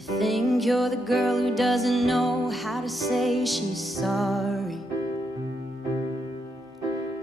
You think you're the girl who doesn't know how to say she's sorry.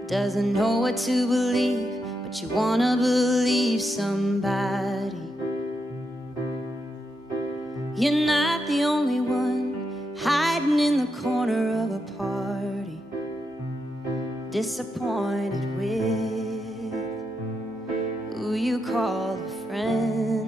Doesn't know what to believe, but you wanna believe somebody. You're not the only one hiding in the corner of a party, disappointed with who you call a friend.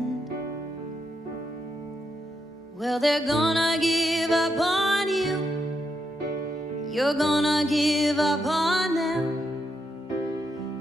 They're gonna give up on you. You're gonna give up on them.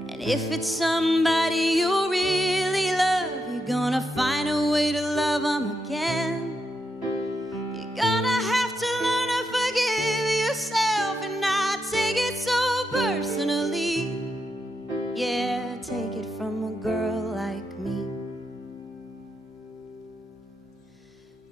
And if it's somebody you really love, you're gonna find a way to love them again.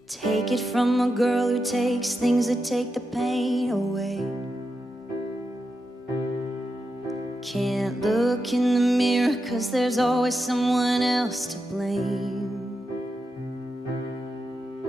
Take it from a girl who takes things that take the pain away. Can't look in the mirror cause there's always someone else to blame.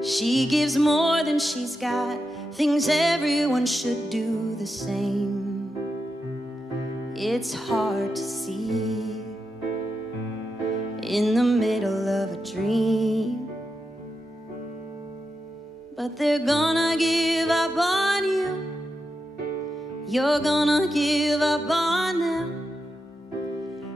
She gives more than she's got, things everyone should do the same. It's hard to see in the middle of a dream. But they're gonna give up on you. You're gonna give up on them.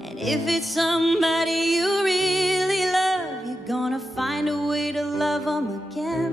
And if it's somebody you really love, you're gonna find a way to love them again.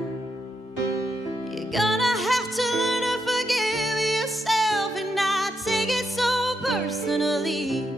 You're gonna have to learn to forgive yourself and not take it so personally.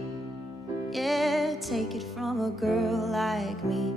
Yeah, take it from a girl like me.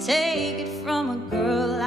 Take it from a girl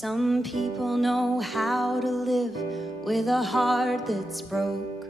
Some people know how to live with a heart that's broke.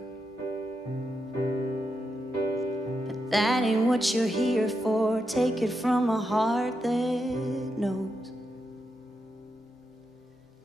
But that ain't what you're here for. Take it from a heart that knows.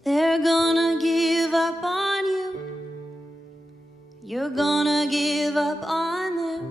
They're gonna give up on you. You're gonna give up on them.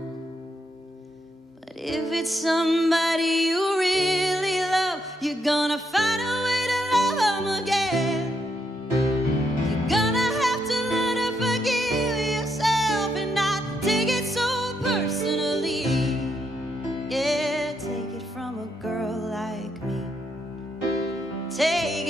But if it's somebody you really love, you're gonna find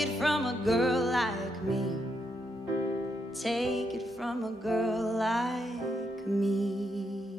it from a girl like me. Take it from a girl like me.